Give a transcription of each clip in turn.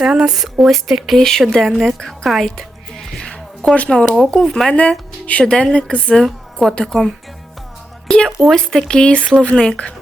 це у нас ось такий щоденник кайт. Кожного року в мене щоденник з котиком. Є ось такий словник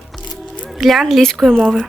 для англійської мови.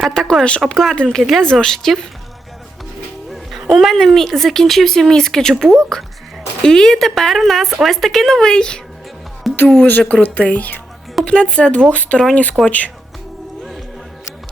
А також обкладинки для зошитів. У мене мі... закінчився мій скетчбук, і тепер у нас ось такий новий. Дуже крутий. Наступне це двохсторонній скотч.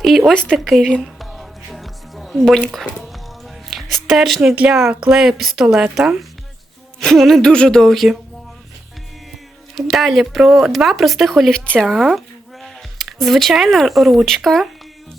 І ось такий він. Боньк. Стержні для клею пістолета. Вони дуже довгі. Далі про два простих олівця, звичайна ручка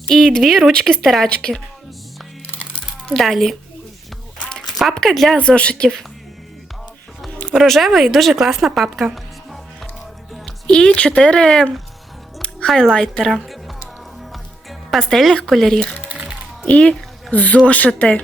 і дві ручки-стирачки. Далі. Папка для зошитів. Рожева і дуже класна папка. І чотири хайлайтера пастельних кольорів. І зошити.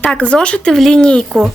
Так, зошити в лінійку.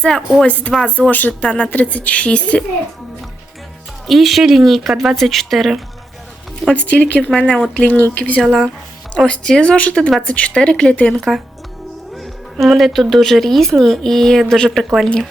Це ось два зошита на 36. І ще лінійка 24. От стільки в мене от лінійки взяла. Ось ці зошити 24 клітинка. Вони тут дуже різні і дуже прикольні.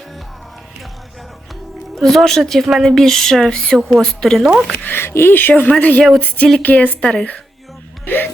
В зошиті в мене більше всього сторінок, і ще в мене є от стільки старих.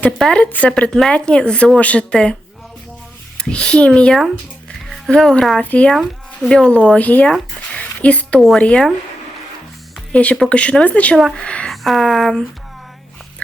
Тепер це предметні зошити. Хімія, географія, біологія, історія. Я ще поки що не визначила. А,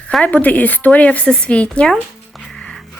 хай буде історія всесвітня,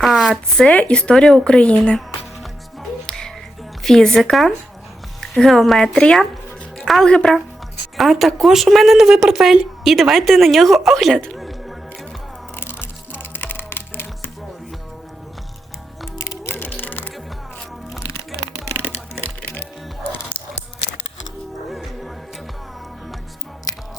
а це історія України. Фізика, геометрія, алгебра. А також у мене новий портфель. І давайте на нього огляд.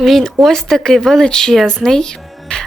Він ось такий величезний.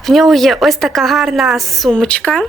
В нього є ось така гарна сумочка.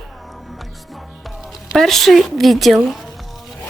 Перший відділ.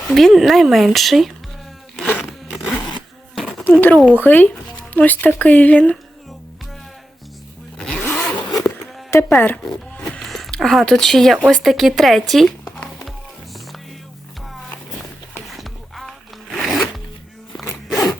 Він найменший. Другий. Ось такий він. Тепер. Ага, тут ще є ось такий третій.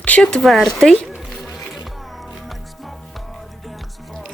Четвертий.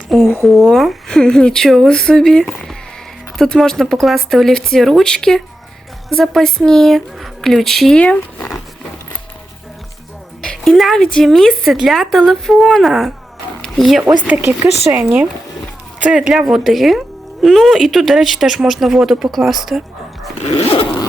Ого, нічого собі. Тут можна покласти олівці ручки запасні, ключі. І навіть є місце для телефона. Є ось такі кишені. Це для води. Ну, і тут, до речі, теж можна воду покласти.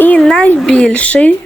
І найбільший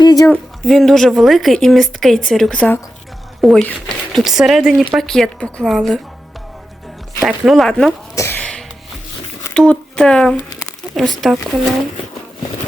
відділ, він дуже великий і місткий цей рюкзак. Ой, тут всередині пакет поклали. Так, ну ладно. Тут е, ось так воно.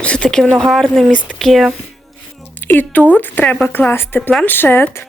Все-таки воно гарне, містке. І тут треба класти планшет.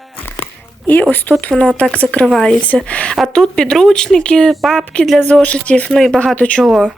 І ось тут воно так закривається. А тут підручники, папки для зошитів, ну і багато чого.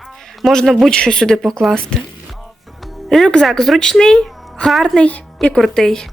Можна будь-що сюди покласти. Рюкзак зручний, гарний і крутий.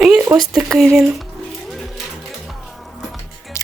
І ось такий він.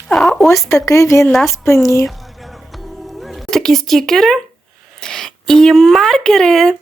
А ось такий він на спині. Такі стікери. І маркери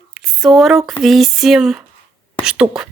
48 штук.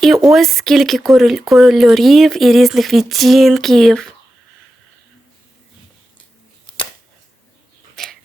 І ось скільки кольорів і різних відтінків.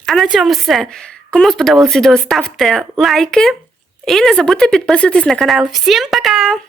А на цьому все. Кому сподобалось відео, ставте лайки. І не забудьте підписуватись на канал. Всім пока!